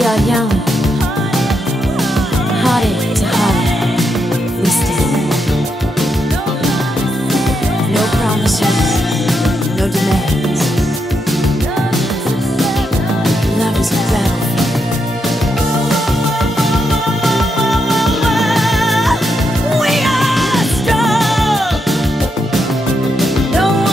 are young, heartache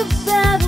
about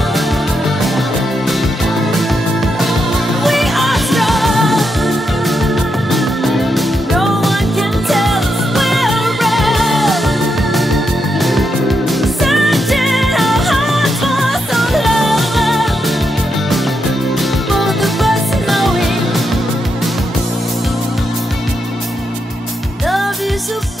battle.